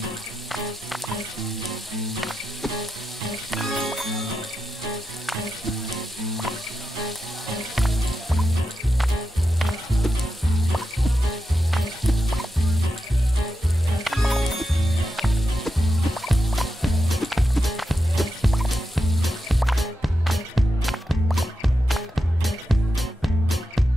Música